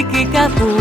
гудзики капу,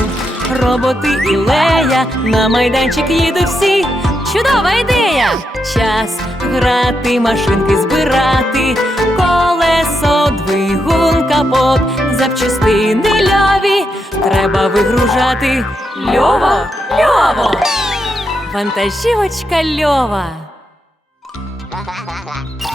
роботи і лея, на майданчик їдуть всі. Чудова ідея! Час грати, машинки збирати, колесо, двигун, капот, запчастини льові. Треба вигружати. Льово, льово! Вантажівочка льова.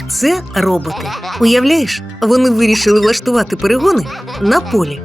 Це роботи. Уявляєш, вони вирішили влаштувати перегони на полі.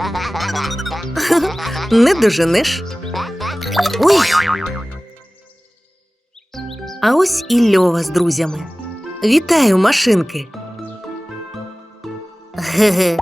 Не доженеш. Ой. А ось і Льова з друзями. Вітаю, машинки.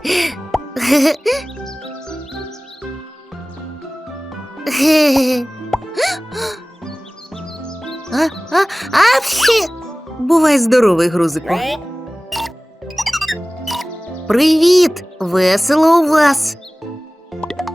А, а, а. Бувай здоровий, грузику. Привіт! Весело у вас.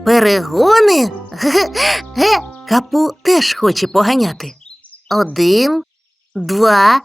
Перегони? Ге-ге. Капу теж хоче поганяти. Один, два,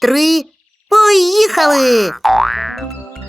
три. Поїхали!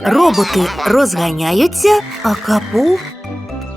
Роботи розганяються, а капу.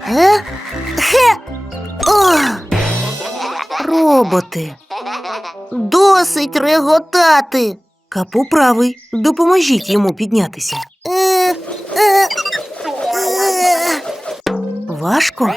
Ге? Ге. О! Роботи. Досить реготати. Капу правий. Допоможіть йому піднятися. Важко?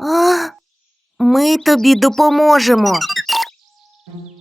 А, ми тобі допоможемо.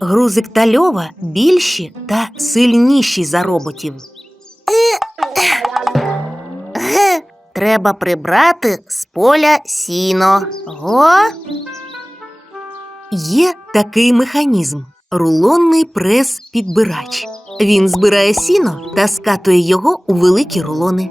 Грузик та льова більші та сильніші за роботів. Треба прибрати з поля сіно. Го? Є такий механізм рулонний прес-підбирач. Він збирає сіно та скатує його у великі рулони.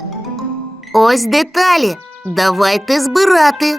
Ось деталі. Давайте збирати.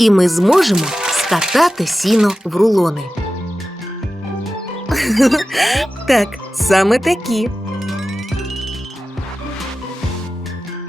І ми зможемо скатати сіно в рулони. так, саме такі.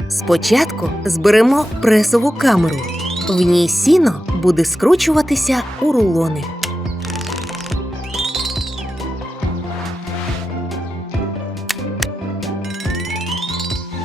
Спочатку зберемо пресову камеру. В ній сіно буде скручуватися у рулони.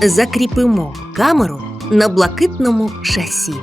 Закріпимо камеру на блакитному шасі.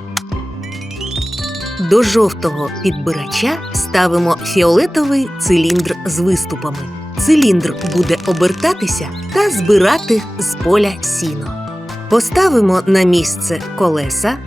До жовтого підбирача ставимо фіолетовий циліндр з виступами. Циліндр буде обертатися та збирати з поля сіно. Поставимо на місце колеса.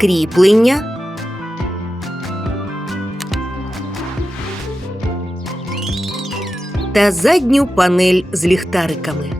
Кріплення. Та задню панель з ліхтариками.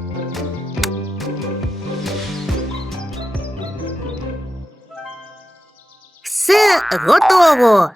Все готово.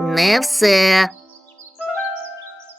Не все.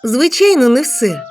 Звичайно, не все.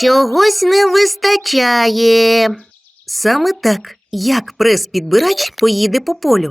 Чогось не вистачає. Саме так, як прес-підбирач поїде по полю.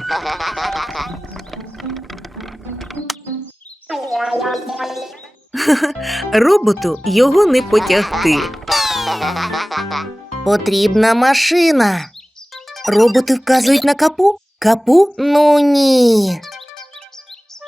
Роботу його не потягти. Потрібна машина. Роботи вказують на капу? Капу? Ну ні.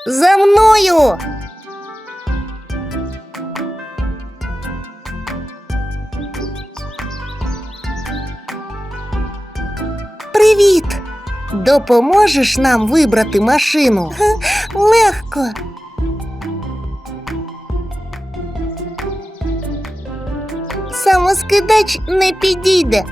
За мною. Привіт! Допоможеш нам вибрати машину? Легко. Самоскидач не підійде.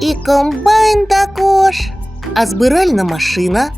І комбайн також. А збиральна машина?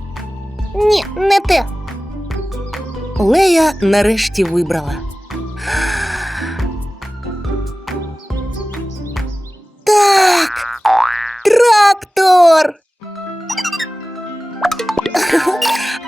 Ні, не те. Лея нарешті вибрала. Так, трактор.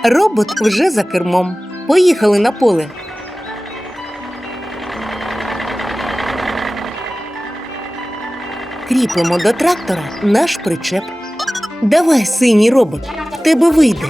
Робот вже за кермом. Поїхали на поле. Кріпимо до трактора наш причеп. Давай, синій робот, в тебе вийде.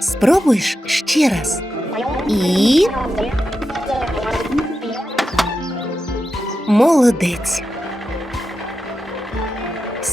Спробуєш ще раз. І. Молодець.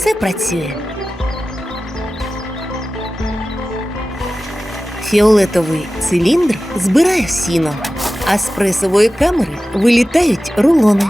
все працює. Фіолетовий циліндр збирає сіно, а з пресової камери вилітають рулони.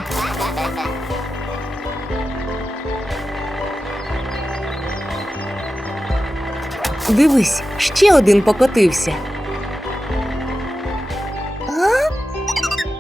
Дивись, ще один покотився.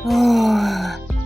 О,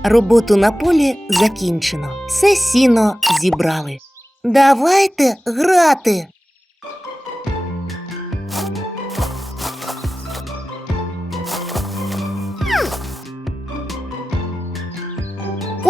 роботу на полі закінчено. Все сіно зібрали. Давайте грати.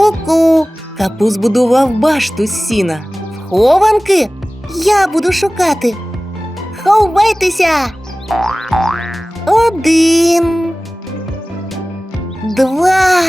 Ку-ку. Капу збудував башту з сіна. Хованки? Я буду шукати. Ховайтеся. Один. Два.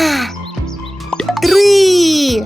Три.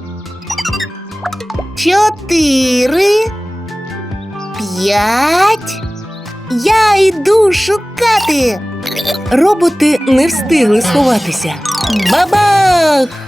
Чотири. П'ять. Я йду шукати. Роботи не встигли сховатися. Бабах!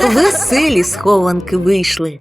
Веселі схованки вийшли.